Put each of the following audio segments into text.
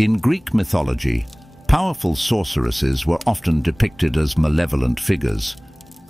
In Greek mythology, powerful sorceresses were often depicted as malevolent figures,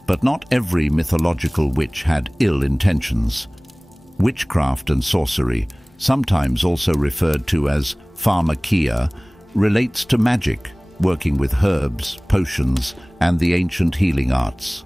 but not every mythological witch had ill intentions. Witchcraft and sorcery, sometimes also referred to as pharmakia, relates to magic, working with herbs, potions, and the ancient healing arts.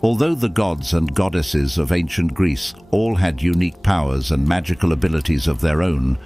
Although the gods and goddesses of ancient Greece all had unique powers and magical abilities of their own,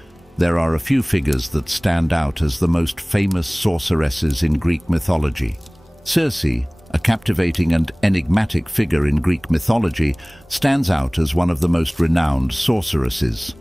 there are a few figures that stand out as the most famous sorceresses in Greek mythology. Circe, a captivating and enigmatic figure in Greek mythology, stands out as one of the most renowned sorceresses.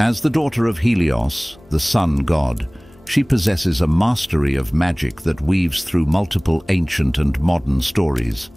As the daughter of Helios, the sun god, she possesses a mastery of magic that weaves through multiple ancient and modern stories.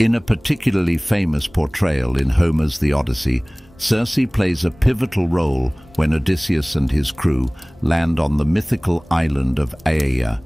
In a particularly famous portrayal in Homer's The Odyssey, Circe plays a pivotal role when Odysseus and his crew land on the mythical island of Aeaea.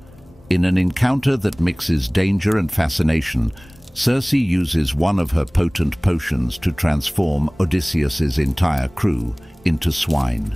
In an encounter that mixes danger and fascination, Circe uses one of her potent potions to transform Odysseus's entire crew into swine.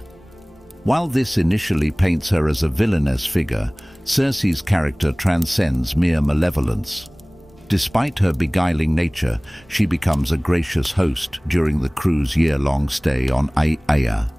While this initially paints her as a villainous figure, Circe's character transcends mere malevolence. Despite her beguiling nature, she becomes a gracious host during the crew's year-long stay on Aeaea,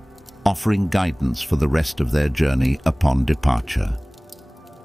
offering guidance for the rest of their journey upon departure.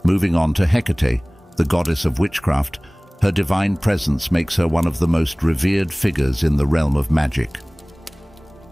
Moving on to Hecate, the goddess of witchcraft, her divine presence makes her one of the most revered figures in the realm of magic.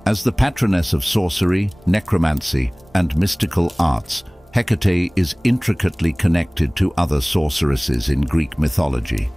As the patroness of sorcery, necromancy, and mystical arts, Hecate is intricately connected to other sorceresses in Greek mythology.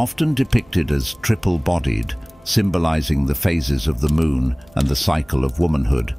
Often depicted as triple-bodied, symbolizing the phases of the moon and the cycle of womanhood,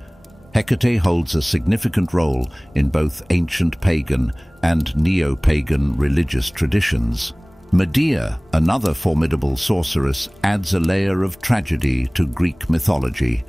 Hecate holds a significant role in both ancient pagan and neo-pagan religious traditions. Medea, another formidable sorceress, adds a layer of tragedy to Greek mythology.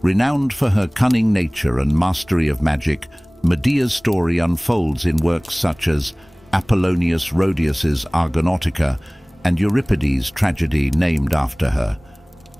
Renowned for her cunning nature and mastery of magic, Medea's story unfolds in works such as Apollonius Rhodius's Argonautica and Euripides' tragedy named after her.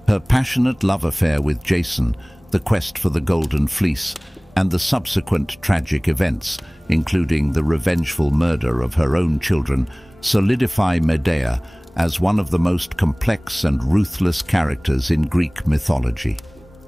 Her passionate love affair with Jason, the quest for the Golden Fleece, and the subsequent tragic events, including the revengeful murder of her own children, solidify Medea as one of the most complex and ruthless characters in Greek mythology.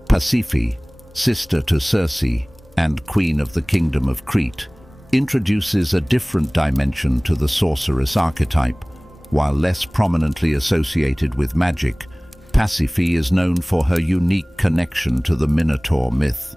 Pasiphae, sister to Circe and queen of the kingdom of Crete, introduces a different dimension to the sorceress archetype, while less prominently associated with magic, Pasiphae is known for her unique connection to the Minotaur myth.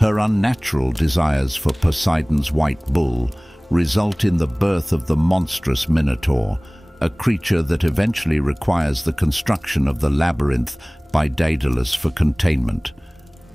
Her unnatural desires for Poseidon's white bull result in the birth of the monstrous Minotaur, a creature that eventually requires the construction of the labyrinth by Daedalus for containment.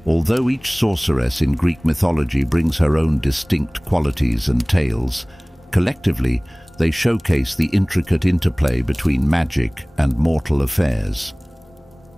Although each sorceress in Greek mythology brings her own distinct qualities and tales, collectively they showcase the intricate interplay between magic and mortal affairs.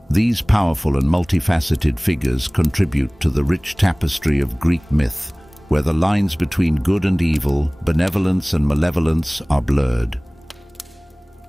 These powerful and multifaceted figures contribute to the rich tapestry of Greek myth, where the lines between good and evil, benevolence and malevolence are blurred.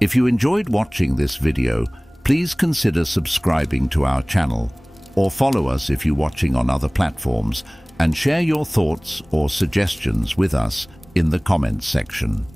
If you enjoyed watching this video, please consider subscribing to our channel, or follow us if you're watching on other platforms, and share your thoughts or suggestions with us in the comments section.